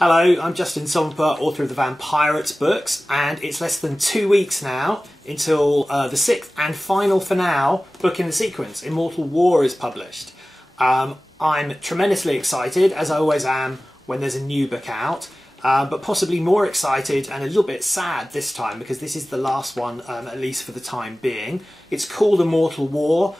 Hello, I'm Justin Somper, author of the Vampirates books, and it's less than two weeks now until uh, the sixth and final for now book in the sequence, Immortal War, is published. Um, I'm tremendously excited, as I always am when there's a new book out, uh, but possibly more excited and a little bit sad this time because this is the last one, um, at least for the time being. It's called Immortal War.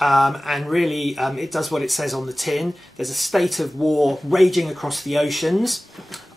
Um, and really, um, it does what it says on the tin. There's a state of war raging across the oceans.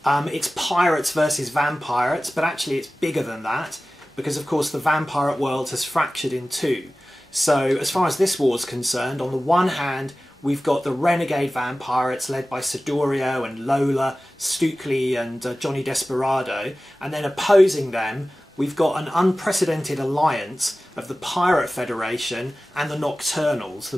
Um, it's pirates versus vampirates, but actually it's bigger than that because, of course, the vampire world has fractured in two. So, as far as this war is concerned, on the one hand, we've got the renegade vampirates led by Sidorio and Lola, Stukely and uh, Johnny Desperado, and then opposing them, we've got an unprecedented alliance of the Pirate Federation and the Nocturnals, the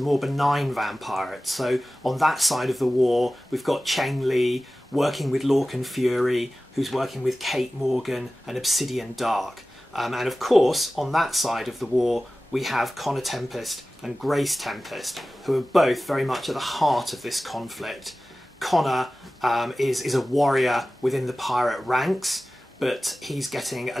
more benign vampirates. So on that side of the war, we've got Cheng Li working with Lorcan Furey, who's working with Cate Morgan and Obsidian Darke. Um, and of course, on that side of the war, we have Connor Tempest and Grace Tempest, who are both very much at the heart of this conflict. Connor um, is, is a warrior within the pirate ranks, but he's getting a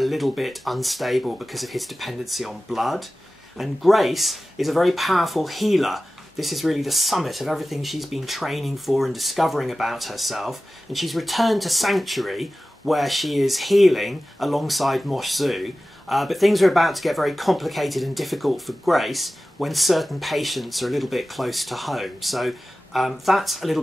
little bit unstable because of his dependency on blood. And Grace is a very powerful healer. This is really the summit of everything she's been training for and discovering about herself. And she's returned to Sanctuary, where she is healing alongside Mosh Zu. Uh, but things are about to get very complicated and difficult for Grace when certain patients are a little bit close to home. So um, that's a little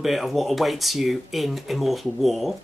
bit of what awaits you in Immortal War.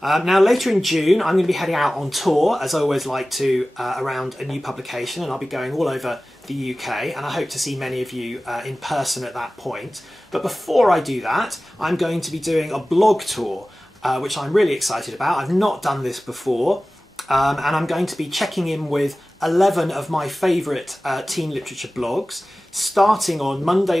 Um, now, later in June, I'm going to be heading out on tour, as I always like to, uh, around a new publication, and I'll be going all over the UK, and I hope to see many of you uh, in person at that point. But before I do that, I'm going to be doing a blog tour, uh, which I'm really excited about. I've not done this before, um, and I'm going to be checking in with 11 of my favourite uh, teen literature blogs, starting on Monday,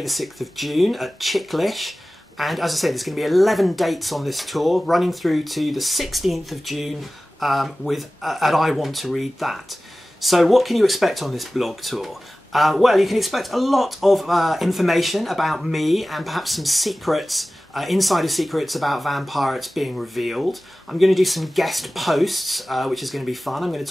the 6th of June at Chicklish and as I said, there's going to be 11 dates on this tour, running through to the 16th of June um, with uh, and I Want to Read That. So what can you expect on this blog tour? Uh, well, you can expect a lot of uh, information about me and perhaps some secrets, uh, insider secrets about vampirates being revealed. I'm going to do some guest posts, uh, which is going to be fun. I'm going to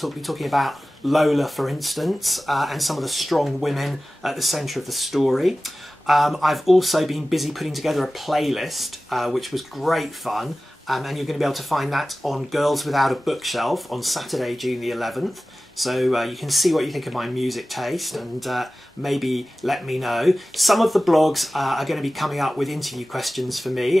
talk, be talking about Lola, for instance, uh, and some of the strong women at the centre of the story. Um, I've also been busy putting together a playlist, uh, which was great fun, um, and you're going to be able to find that on Girls Without a Bookshelf on Saturday, June the 11th. So uh, you can see what you think of my music taste and uh, maybe let me know. Some of the blogs uh, are going to be coming up with interview questions for me,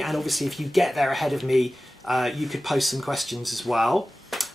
and obviously, if you get there ahead of me, uh, you could post some questions as well.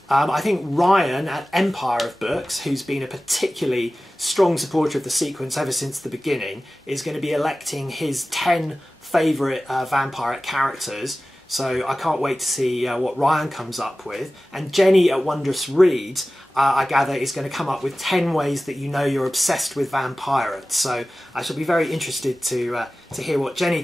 Um, I think Ryan at Empire of Books, who's been a particularly strong supporter of the sequence ever since the beginning, is going to be electing his 10 favourite uh, vampire characters. So I can't wait to see uh, what Ryan comes up with. And Jenny at Wondrous Reads, uh, I gather, is going to come up with 10 ways that you know you're obsessed with vampirates. So I shall be very interested to, uh, to hear what Jenny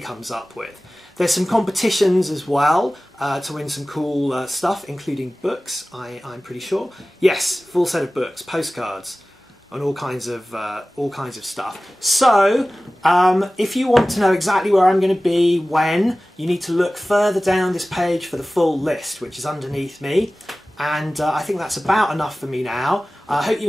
comes up with. There's some competitions as well uh, to win some cool uh, stuff, including books, I, I'm pretty sure. Yes, full set of books, postcards, and all kinds of uh, all kinds of stuff. So, um, if you want to know exactly where I'm going to be when, you need to look further down this page for the full list, which is underneath me. And uh, I think that's about enough for me now. I hope you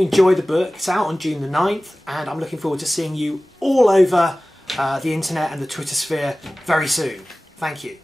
enjoy the book. It's out on June the 9th, and I'm looking forward to seeing you all over uh, the internet and the Twitter sphere very soon. Thank you.